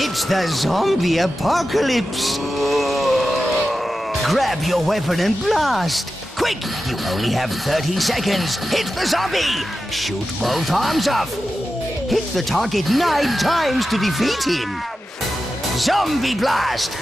It's the zombie apocalypse. Grab your weapon and blast. Quick, you only have 30 seconds. Hit the zombie. Shoot both arms off. Hit the target nine times to defeat him. Zombie blast